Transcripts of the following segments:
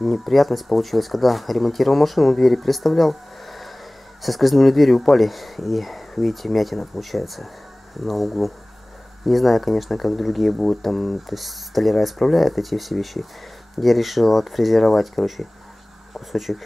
неприятность получилась, когда ремонтировал машину, двери переставлял, соскользнули двери, упали, и видите, мятина получается на углу. Не знаю, конечно, как другие будут там, то есть столяра исправляют эти все вещи. Я решил отфрезеровать, короче, кусочек,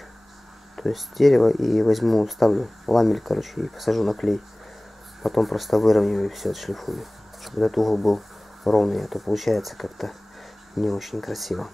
то есть дерева, и возьму, ставлю ламель, короче, и посажу на клей. Потом просто выровняю и все отшлифую, чтобы этот угол был ровный, а то получается как-то не очень красиво.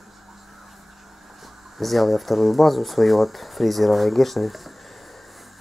Взял я вторую базу свою от фрезера АГшной.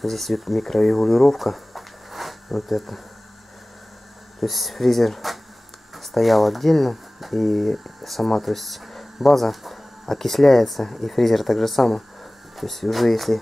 Здесь идет микрорегулировка. Вот это. То есть фрезер стоял отдельно и сама, то есть база окисляется и фрезер так же само. То есть уже если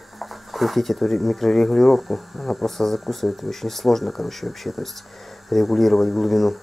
крутить эту микрорегулировку, она просто закусывает. Очень сложно, короче, вообще, то есть регулировать глубину.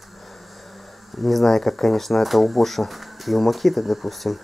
Не знаю, как, конечно, это у Боша и у Макита, допустим,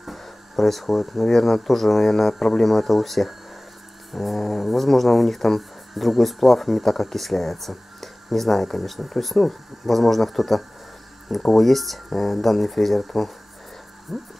происходит. Наверное, тоже, наверное, проблема это у всех. Э, возможно, у них там другой сплав не так окисляется. Не знаю, конечно. То есть, ну, возможно, кто-то, у кого есть э, данный фрезер, то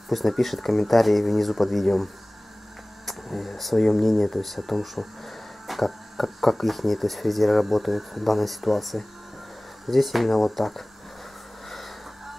пусть напишет комментарии внизу под видео э, свое мнение, то есть о том, что как, как, как их то есть фрезеры работают в данной ситуации. Здесь именно вот так.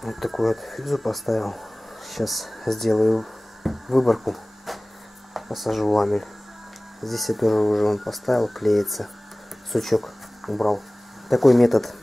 Вот такую вот фрезу поставил. Сейчас сделаю выборку. Посажу ламель. Здесь я тоже уже он поставил, клеится. Сучок убрал. Такой метод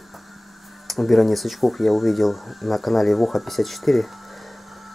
убирания сучков я увидел на канале Воха 54.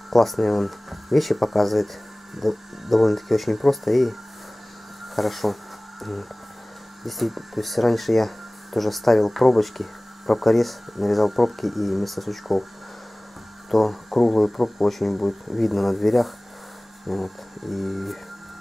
Классные он вещи показывает. Довольно-таки очень просто и хорошо. Здесь, то есть раньше я тоже ставил пробочки, пробкорез, нарезал пробки и вместо сучков то круглую пробку очень будет видно на дверях. Вот. И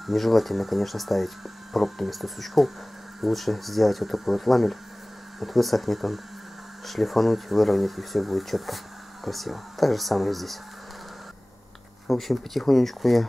нежелательно, конечно, ставить пробки вместо сучков. Лучше сделать вот такой вот ламель. Вот высохнет он, шлифануть, выровнять и все будет четко, красиво. Так же самое здесь. В общем, потихонечку я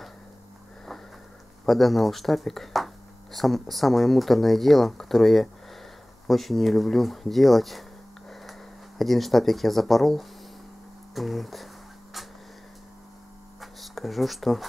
подогнал штапик. Сам, самое муторное дело, которое я очень не люблю делать. Один штапик я запорол. Вот скажу, что,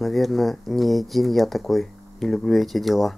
наверное, не один я такой не люблю эти дела.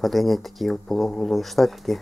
Подгонять такие вот полуголые штафики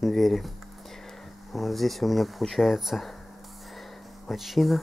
двери. Вот здесь у меня получается почина.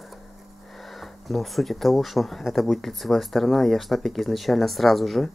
Но суть того, что это будет лицевая сторона, я штапик изначально сразу же,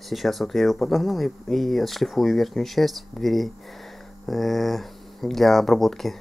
сейчас вот я его подогнал и, и отшлифую верхнюю часть дверей э, для обработки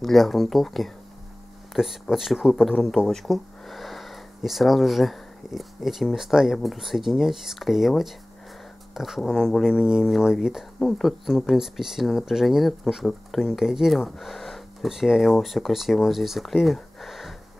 для грунтовки. То есть отшлифую под грунтовочку. И сразу же эти места я буду соединять, склеивать. Так, чтобы оно более-менее имело вид. Ну, тут, ну, в принципе, сильно напряжения нет, потому что тоненькое дерево. То есть я его все красиво здесь заклею.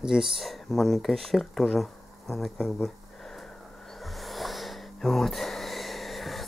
Здесь маленькая щель тоже. Она как бы... Вот.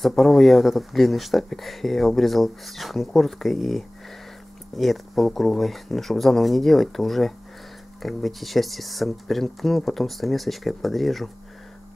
Запорол я вот этот длинный штапик. Я его обрезал слишком коротко и и этот полукруглый. Ну, чтобы заново не делать, то уже как бы эти части сам примкну, потом стамесочкой подрежу,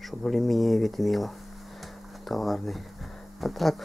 чтобы более-менее вид имело товарный. А так,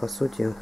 по сути,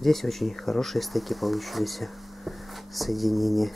здесь очень хорошие стыки получились, соединения.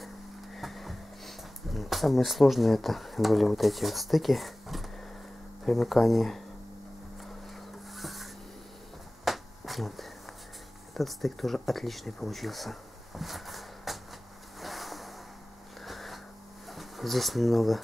Самое сложное это были вот эти вот стыки примыкания. Вот. Этот стейк тоже отличный получился. Здесь немного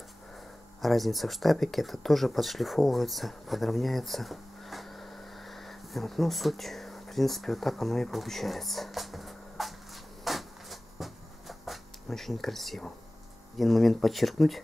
разница в штапике. Это тоже подшлифовывается, подровняется. Вот, ну, суть, в принципе, вот так оно и получается. Очень красиво. Один момент подчеркнуть.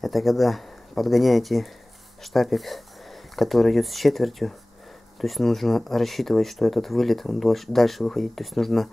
Это когда подгоняете штапик, который идет с четвертью, то есть нужно рассчитывать, что этот вылет он дальше выходить. То есть нужно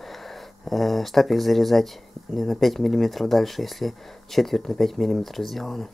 э, штапик зарезать на 5 миллиметров дальше, если четверть на 5 миллиметров сделано.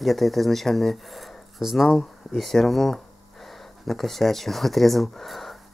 Где-то это изначально знал и все равно накосячил, отрезал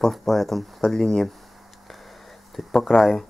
по, по, этому, по длине, то есть по краю.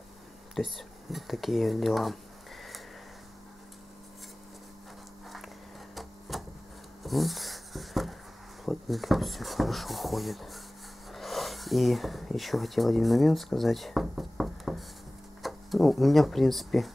То есть вот такие дела. Вот. Плотненько все хорошо уходит. И еще хотел один момент сказать. Ну, у меня, в принципе,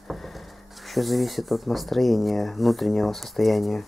еще зависит от настроения, внутреннего состояния.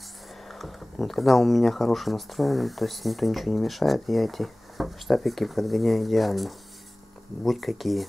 Вот когда у меня хороший настроен, то есть никто ничего не мешает, я эти штапики подгоняю идеально. Будь какие.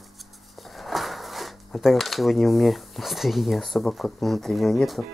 А так как сегодня у меня настроения особо как внутреннего нету,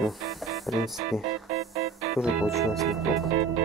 ну, в принципе, тоже получилось неплохо.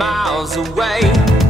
Miles away.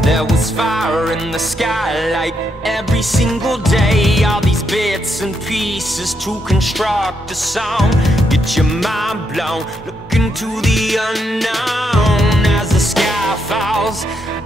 There was fire in the sky like every single day. All these bits and pieces to construct a song. Get your mind blown, look into the unknown. As the sky falls,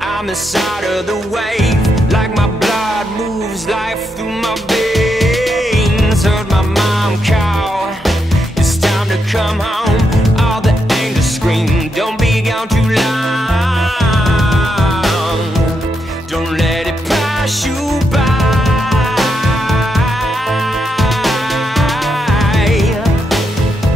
I'm inside of the wave. Like my blood moves life through my veins. Heard my mom call, it's time to come home.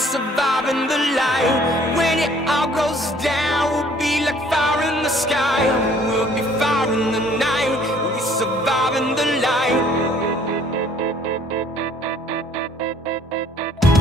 In the light. When it all goes down, we'll be like fire in the sky. We'll be fire in the night. We'll survive in the light.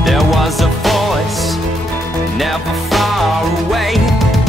There was a voice, never far away.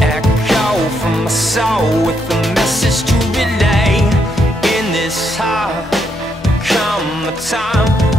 Echo from my soul with a message to relay. In this heart, come a time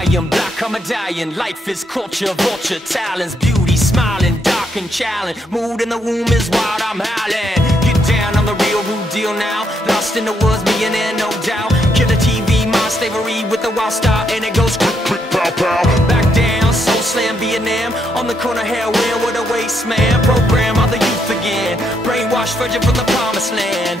black a medallion. Life is culture, vulture, talents, beauty, smiling, dark and challenge. Mood in the womb is wild, I'm howling. Get down on the real rude deal now. Lost in the woods, millionaire, no doubt. Killer TV, my slavery with the wild star, and it goes quick, quick, pow, pow. Back down, soul slam, Vietnam. On the corner, heroin with a waste man. Program all the youth again. Brainwashed virgin from the promised land.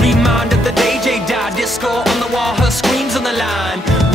Remind of the day died. Disco on the wall, her screams on the line.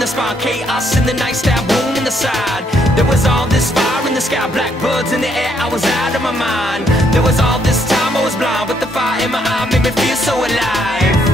The spine. Chaos in the night, stab wound in the side. There was all this fire in the sky, blackbirds in the air. I was out of my mind. There was all this time I was blind, but the fire in my eye made me feel so alive.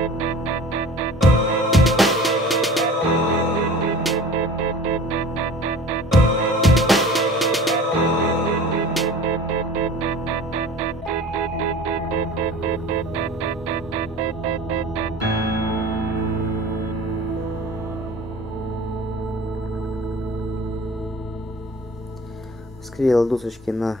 Склеил досочки на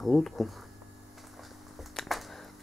лутку.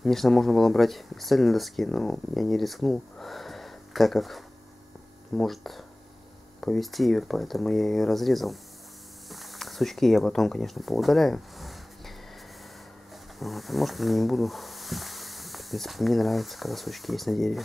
Конечно, можно было брать из цельной доски, но я не рискнул, так как может повести ее, поэтому я ее разрезал. Сучки я потом, конечно, поудаляю. Вот, может, не буду. В принципе, мне нравится, когда сучки есть на дереве.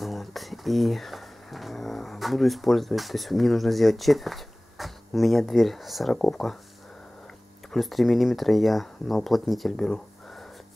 Вот. И э, буду использовать, то есть мне нужно сделать четверть. У меня дверь сороковка. Плюс 3 миллиметра я на уплотнитель беру.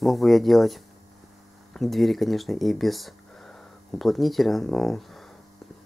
Мог бы я делать двери, конечно, и без уплотнителя, но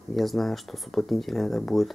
я знаю, что с уплотнителем это будет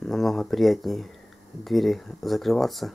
намного приятнее двери закрываться,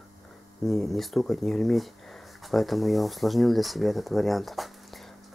не, не стукать, не греметь. Поэтому я усложнил для себя этот вариант.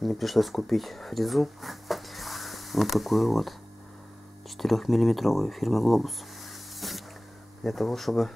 Мне пришлось купить фрезу. Вот такую вот. 4 миллиметровую фирмы Globus. Для того, чтобы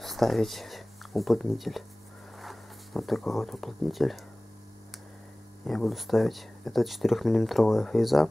вставить уплотнитель. Вот такой вот уплотнитель. Я буду ставить. Это 4 миллиметровая фреза.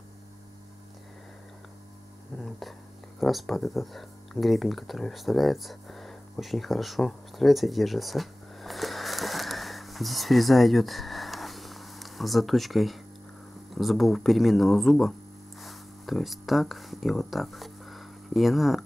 Вот. Как раз под этот гребень, который вставляется. Очень хорошо вставляется и держится. Здесь фреза идет с заточкой зубов переменного зуба. То есть так и вот так. И она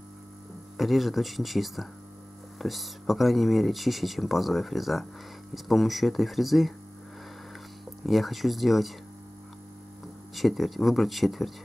режет очень чисто. То есть, по крайней мере, чище, чем пазовая фреза. И с помощью этой фрезы я хочу сделать четверть, выбрать четверть.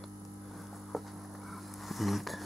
Вот.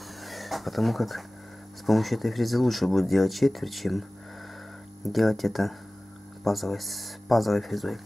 Потому как с помощью этой фрезы лучше будет делать четверть, чем делать это пазовой, с пазовой фрезой.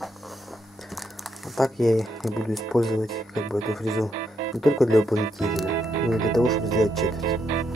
А так я и буду использовать как бы эту фрезу не только для уплотнителя, но и для того, чтобы сделать четверть.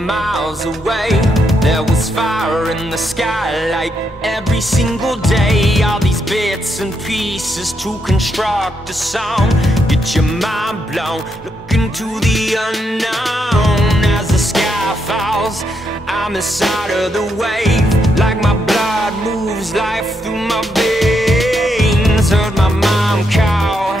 The sky like every single day. All these bits and pieces to construct a song. Get your mind blown look into the unknown. As the sky falls i'm inside of the wave. Like my blood moves life through my veins. Heard my mom call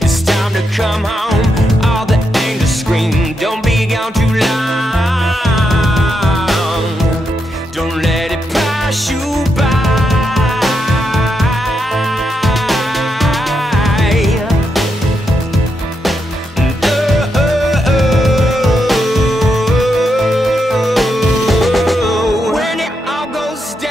it's time to come home. All the angels scream don't be gone too long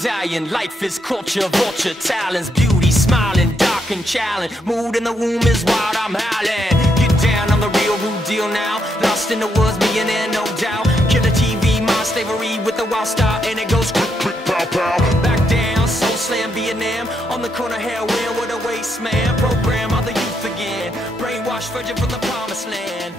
medallion. Life is culture, vulture, talents, beauty, smiling, dark and challenge. Mood in the womb is wild, I'm howling. Get down on the real rude deal now. Lost in the woods, millionaire, no doubt. Killer TV, my slavery with the wild style, and it goes quick, quick, pow, pow. Back down, soul slam, Vietnam. On the corner, heroin with a waste man. Program all the youth again. Brainwashed virgin from the promised land.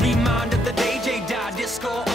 Remind of the day J died. Disco